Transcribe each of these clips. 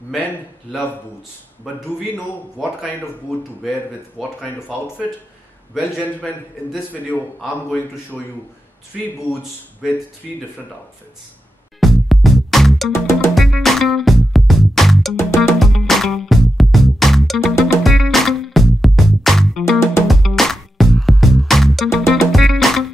Men love boots, but do we know what kind of boot to wear with what kind of outfit? Well gentlemen, in this video I'm going to show you three boots with three different outfits.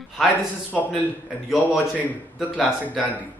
Hi, this is Swapnil and you're watching The Classic Dandy.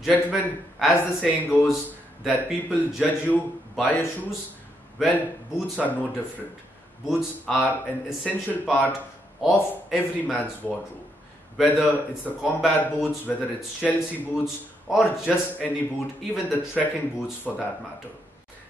Gentlemen, as the saying goes, that people judge you by your shoes, well, boots are no different. Boots are an essential part of every man's wardrobe. Whether it's the combat boots, whether it's Chelsea boots, or just any boot, even the trekking boots for that matter.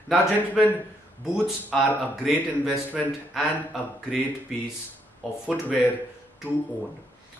Now, gentlemen, boots are a great investment and a great piece of footwear to own.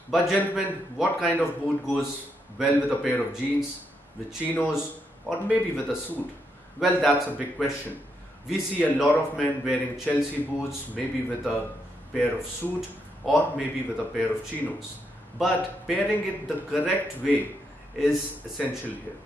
But, gentlemen, what kind of boot goes well with a pair of jeans, with chinos, or maybe with a suit? Well, that's a big question. We see a lot of men wearing Chelsea boots, maybe with a pair of suit or maybe with a pair of chinos. But pairing it the correct way is essential here.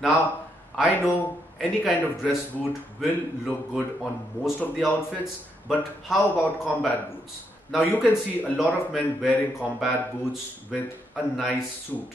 Now, I know any kind of dress boot will look good on most of the outfits, but how about combat boots? Now you can see a lot of men wearing combat boots with a nice suit.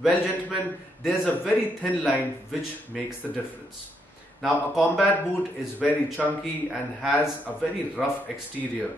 Well, gentlemen, there's a very thin line which makes the difference. Now, a combat boot is very chunky and has a very rough exterior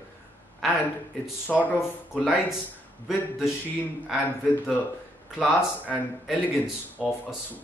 and it sort of collides with the sheen and with the class and elegance of a suit.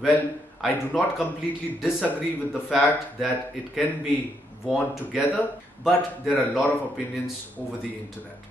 Well, I do not completely disagree with the fact that it can be worn together, but there are a lot of opinions over the internet.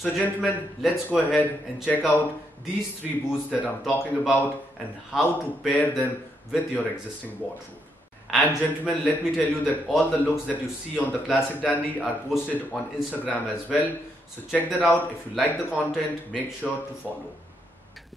So gentlemen, let's go ahead and check out these three boots that I'm talking about and how to pair them with your existing wardrobe. And gentlemen, let me tell you that all the looks that you see on the Classic Dandy are posted on Instagram as well. So check that out. If you like the content, make sure to follow.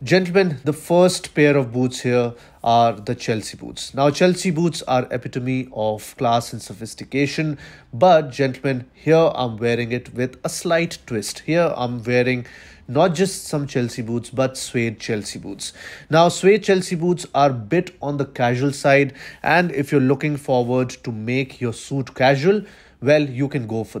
Gentlemen, the first pair of boots here are the Chelsea boots. Now, Chelsea boots are epitome of class and sophistication, but gentlemen, here I'm wearing it with a slight twist. Here I'm wearing not just some Chelsea boots but suede Chelsea boots. Now suede Chelsea boots are a bit on the casual side and if you're looking forward to make your suit casual, well you can go for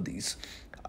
these.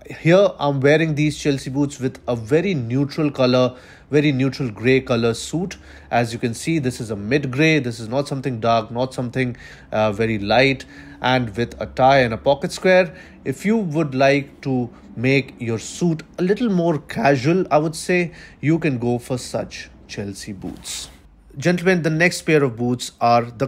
Here I'm wearing these Chelsea boots with a very neutral color, very neutral gray color suit. As you can see, this is a mid gray. This is not something dark, not something uh, very light and with a tie and a pocket square. If you would like to make your suit a little more casual, I would say you can go for such Chelsea boots. Gentlemen, the next pair of boots are the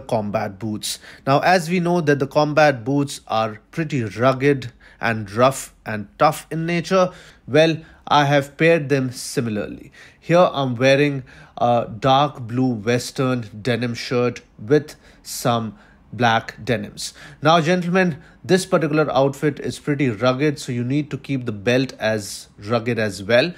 combat boots. Now, as we know that the combat boots are pretty rugged and rough and tough in nature, well, I have paired them similarly. Here I'm wearing a dark blue western denim shirt with some black denims. Now, gentlemen, this particular outfit is pretty rugged, so you need to keep the belt as rugged as well.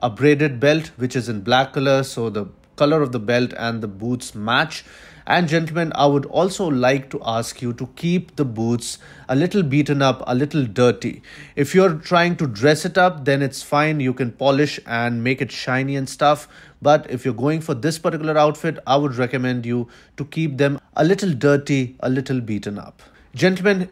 A braided belt, which is in black color, so the color of the belt and the boots match. And gentlemen, I would also like to ask you to keep the boots a little beaten up, a little dirty. If you're trying to dress it up, then it's fine. You can polish and make it shiny and stuff. But if you're going for this particular outfit, I would recommend you to keep them a little dirty, a little beaten up. Gentlemen,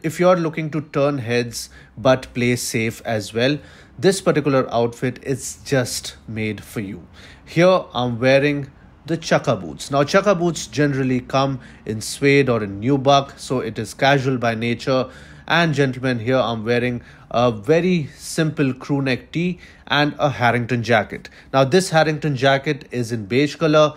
if you're looking to turn heads but play safe as well, this particular outfit is just made for you. Here I'm wearing the chukka boots. Now, chukka boots generally come in suede or in nubuck, so it is casual by nature. And gentlemen, here I'm wearing a very simple crew neck tee and a Harrington jacket. Now, this Harrington jacket is in beige color,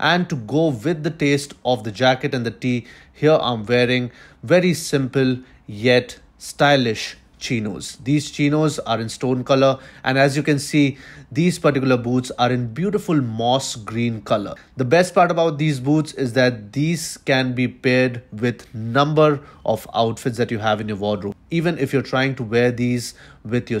and to go with the taste of the jacket and the tee, here I'm wearing very simple yet stylish chinos. These chinos are in stone color and as you can see these particular boots are in beautiful moss green color. The best part about these boots is that these can be paired with number of outfits that you have in your wardrobe. Even if you're trying to wear these with your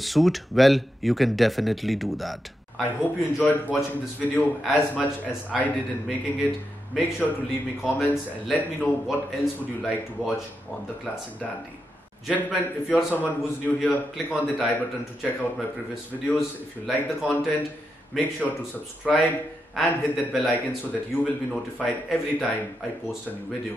suit, well you can definitely do that. I hope you enjoyed watching this video as much as I did in making it. Make sure to leave me comments and let me know what else would you like to watch on The Classic Dandy. Gentlemen, if you're someone who's new here, click on the i button to check out my previous videos. If you like the content, make sure to subscribe and hit that bell icon so that you will be notified every time I post a new video.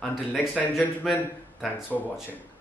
Until next time, gentlemen, thanks for watching.